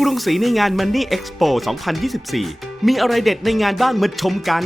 กรุงศรีในงาน Money Expo 2024 มีอะไรเด็ดในงานบ้างมาชมกัน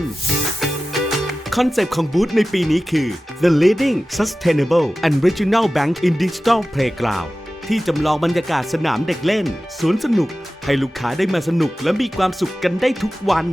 คอนเซปต์ของบูธในปีนี้คือ The Leading Sustainable and Regional Bank in Digital Playground ที่จำลองบรรยากาศสนามเด็กเล่น สวนสนุก ให้ลูกค้าได้มาสนุกและมีความสุขกันได้ทุกวัน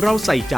เราใส่ใจ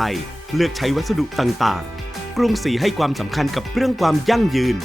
เลือกใช้วัสดุต่างๆ กรุงศรีให้ความสำคัญกับเรื่องความยั่งยืน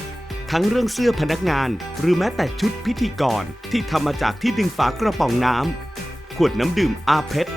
ทั้งเรื่องเสื้อพนักงาน หรือแม้แต่ชุดพิธีกรที่ทำมาจากที่ดึงฝากระป๋องน้ำขวดน้ำดื่มอาเพชร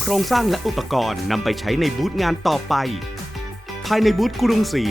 โครงสร้างและอุปกรณ์นำไปใช้ในบูธงานต่อไป ภายในบูธกรุงศรี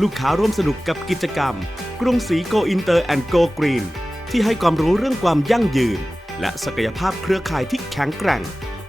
ลูกค้าร่วมสนุกกับกิจกรรม กรุงศรีโกอินเตอร์แอนด์โกกรีนที่ให้ความรู้เรื่องความยั่งยืน และศักยภาพเครือข่ายที่แข็งแกร่ง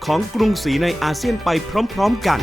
ของกรุงศรีในอาเซียนไปพร้อมๆกัน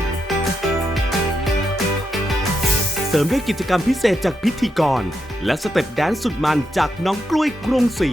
เสริมด้วยกิจกรรมพิเศษจากพิธีกร และสเต็ปแดนซ์สุดมันจากน้องกล้วยกรุงศรี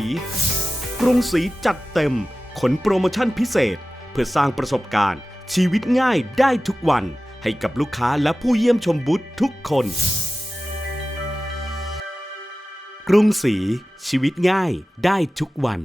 กรุงศรีจัดเต็ม ขนโปรโมชั่นพิเศษ เพื่อสร้างประสบการณ์ ชีวิตง่ายได้ทุกวัน ให้กับลูกค้าและผู้เยี่ยมชมบูธทุกคน กรุงศรีชีวิตง่ายได้ทุกวัน